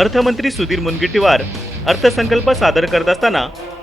अर्थमंत्री सुधीर मुनगंटीवार अर्थसंकल्प सादर करत असताना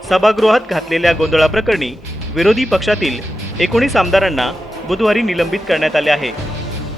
सभागृहात घातलेल्या गोंधळाप्रकरणी विरोधी पक्षातील एकोणीस आमदारांना बुधवारी निलंबित करण्यात आले आहे.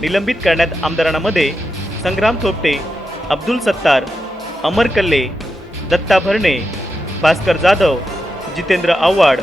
निलंबित करण्यात आमदारांमध्ये संग्राम थोपटे अब्दुल सत्तार अमर कल्ले दत्ता भरणे भास्कर जाधव जितेंद्र आव्हाड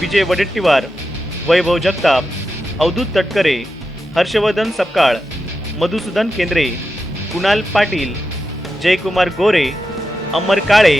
विजय वडेट्टीवार वैभव जगताप अवधूत तटकरे हर्षवर्धन सपकाळ मधुसूदन केंद्रे कुणाल पाटील जयकुमार गोरे अमर काळे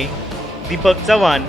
दीपक चव्हाण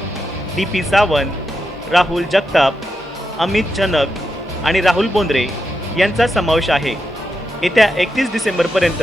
डी पी सावंत राहुल जगताप अमित जनक आणि राहुल बोंद्रे यांचा समावेश आहे. येत्या एकतीस डिसेंबरपर्यंत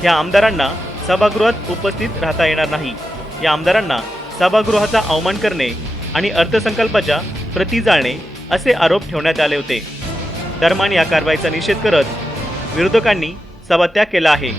ह्या आमदारांना सभागृहात उपस्थित राहता येणार नाही. या आमदारांना सभागृहाचा अवमान करणे आणि अर्थसंकल्पाच्या प्रती जाळणे असे आरोप ठेवण्यात आले होते. दरम्यान या कारवाईचा निषेध करत विरोधकांनी सभात्याग केला आहे.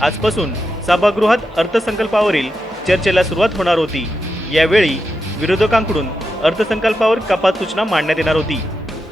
आजपासून सभागृहात अर्थसंकल्पावरील चर्चेला सुरुवात होणार होती. यावेळी विरोधकांकडून अर्थसंकल्पावर कपात सूचना मांडण्यात येणार होती.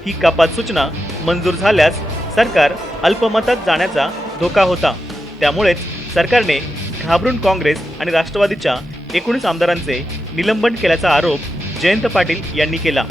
ही कपात सूचना मंजूर झाल्यास सरकार अल्पमतात जाण्याचा धोका होता. त्यामुळेच सरकारने घाबरून काँग्रेस आणि राष्ट्रवादीच्या एकोणीस आमदारांचे निलंबन केल्याचा आरोप जयंत पाटील यांनी केला.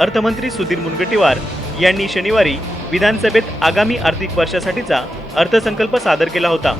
अर्थमंत्री सुधीर मुनगंटीवार यांनी शनिवारी विधानसभेत आगामी आर्थिक वर्षासाठीचा अर्थसंकल्प सादर केला होता.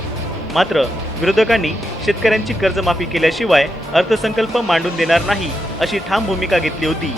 मात्र विरोधकांनी शेतकऱ्यांची कर्जमाफी केल्याशिवाय अर्थसंकल्प मांडून देणार नाही अशी ठाम भूमिका घेतली होती.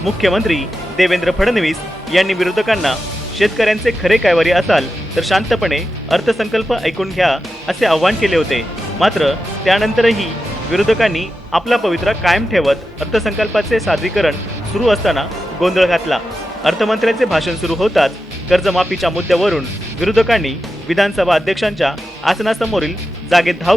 मुख्यमंत्री देवेंद्र फडणवीस यांनी विरोधकांना शेतकऱ्यांचे खरे कायवारी असाल तर शांतपणे अर्थसंकल्प ऐकून घ्या असे आवाहन केले होते. मात्र त्यानंतरही विरोधकांनी आपला पवित्रा कायम ठेवत अर्थसंकल्पाचे सादरीकरण सुरू असताना गोंधळ घातला. अर्थमंत्र्यांचे भाषण सुरू होताच कर्जमाफीच्या मुद्द्यावरून विरोधकांनी विधानसभा अध्यक्षांच्या आसनासमोरील जागेत धाव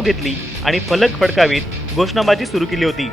घेतली आणि फलक फडकावीत घोषणाबाजी सुरू केली होती.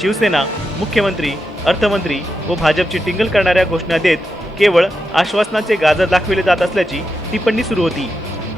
शिवसेना मुख्यमंत्री अर्थमंत्री व भाजपची टिंगल करणाऱ्या घोषणा देत केवळ आश्वासनाचे गाजर दाखविले जात असल्याची टिप्पणी सुरू होती.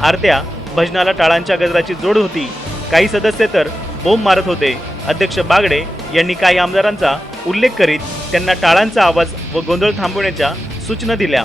आरत्या भजनाला टाळांच्या गजराची जोड होती. काही सदस्य तर बोंब मारत होते. अध्यक्ष बागडे यांनी काही आमदारांचा उल्लेख करीत त्यांना टाळांचा आवाज व गोंधळ थांबवण्याच्या सूचना दिल्या.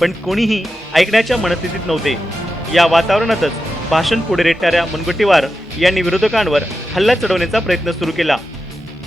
पण कोणीही ऐकण्याच्या मनस्थितीत नव्हते. या वातावरणातच भाषण पुढे रेटणाऱ्या मुनगंटीवार यांनी विरोधकांवर हल्ला चढवण्याचा प्रयत्न सुरू केला.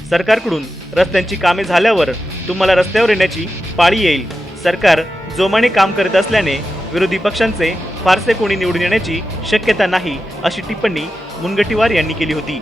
सरकारकडून रस्त्यांची कामे झाल्यावर तुम्हाला रस्त्यावर येण्याची पाळी येईल. सरकार जोमाने काम करत असल्याने विरोधी पक्षांचे फारसे कोणी निवडून येण्याची शक्यता नाही अशी टिप्पणी मुनगंटीवार यांनी केली होती.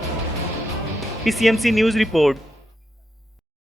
PCMC news report.